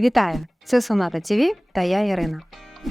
Вітаю! Це Соната ТВ та я Ірина.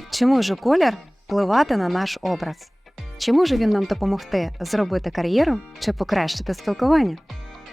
Чи може колір впливати на наш образ? Чи може він нам допомогти зробити кар'єру чи покращити спілкування?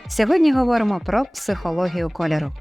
Сьогодні говоримо про психологію кольору.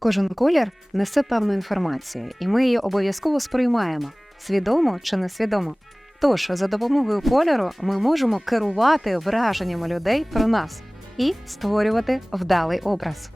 Кожен колір несе певну інформацію, і ми її обов'язково сприймаємо, свідомо чи несвідомо. Тож, за допомогою кольору ми можемо керувати враженнями людей про нас і створювати вдалий образ.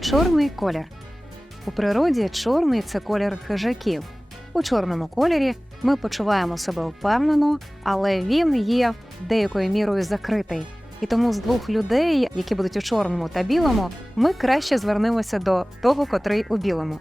Чорний колір. У природі чорний це колір хижаків. У чорному кольорі ми почуваємо себе впевнено, але він є деякою мірою закритий. І тому з двох людей, які будуть у чорному та білому, ми краще звернемося до того, котрий у білому.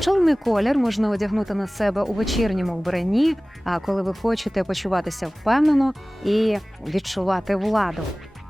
Чорний колір можна одягнути на себе у вечірньому вбранні, а коли ви хочете почуватися впевнено і відчувати владу.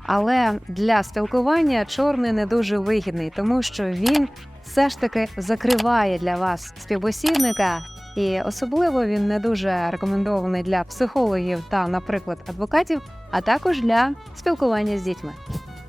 Але для спілкування чорний не дуже вигідний, тому що він все ж таки закриває для вас співбесідника, і особливо він не дуже рекомендований для психологів та, наприклад, адвокатів, а також для спілкування з дітьми.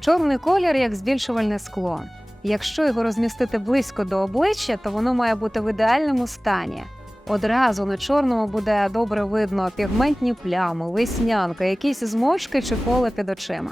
Чорний колір як збільшувальне скло. Якщо його розмістити близько до обличчя, то воно має бути в ідеальному стані. Одразу на чорному буде добре видно пігментні плями, веснянка, якісь зморшки чи коле під очима.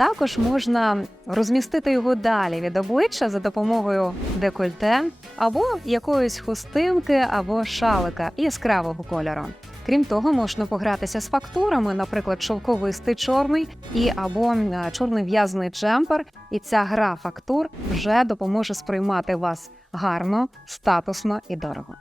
Також можна розмістити його далі від обличчя за допомогою декольте або якоїсь хустинки або шалика яскравого кольору. Крім того, можна погратися з фактурами, наприклад, шовковистий чорний і або чорний в'язаний джемпер. І ця гра фактур вже допоможе сприймати вас гарно, статусно і дорого.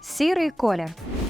Сірий колір.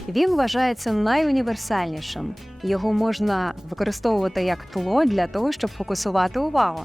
Він вважається найуніверсальнішим. Його можна використовувати як тло для того, щоб фокусувати увагу.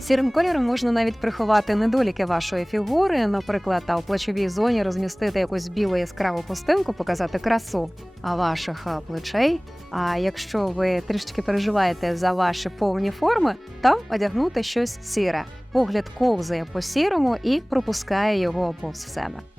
Сірим кольором можна навіть приховати недоліки вашої фігури, наприклад, та у плечовій зоні розмістити якусь білу яскраву хустинку, показати красу ваших плечей. А якщо ви трішки переживаєте за ваші повні форми, то одягнути щось сіре. Погляд ковзає по сірому і пропускає його повз себе.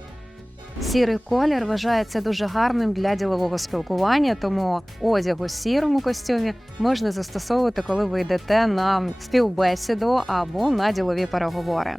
Сірий колір вважається дуже гарним для ділового спілкування, тому одяг у сірому костюмі можна застосовувати, коли ви йдете на співбесіду або на ділові переговори.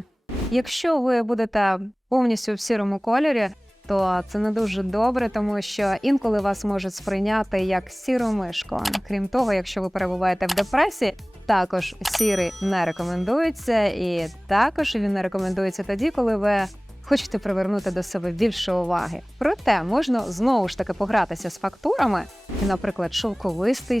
Якщо ви будете повністю в сірому кольорі, то це не дуже добре, тому що інколи вас можуть сприйняти як сіру мишку. Крім того, якщо ви перебуваєте в депресії, також сірий не рекомендується, і також він не рекомендується тоді, коли ви хочете привернути до себе більше уваги. Проте можна знову ж таки погратися з фактурами, і, наприклад, шовковистий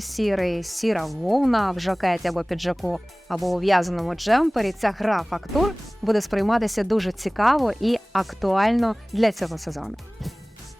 сірий, сіра вовна в жакеті або піджаку, або у в'язаному джемпері. Ця гра фактур буде сприйматися дуже цікаво і актуально для цього сезону.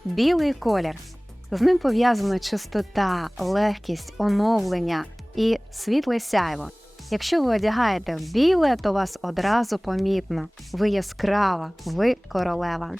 Білий колір. З ним пов'язана чистота, легкість, оновлення і світле сяйво. Якщо ви одягаєте біле, то вас одразу помітно. Ви яскрава, ви королева.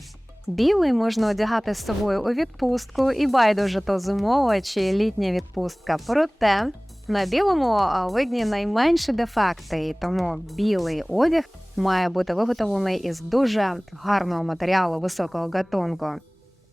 Білий можна одягати з собою у відпустку і байдуже то зимова чи літня відпустка. Проте на білому видні найменші дефекти, і тому білий одяг має бути виготовлений із дуже гарного матеріалу високого гатунку.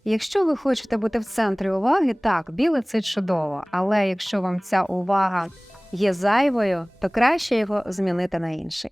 Якщо ви хочете бути в центрі уваги, так, біле це чудово, але якщо вам ця увага є зайвою, то краще його змінити на інший.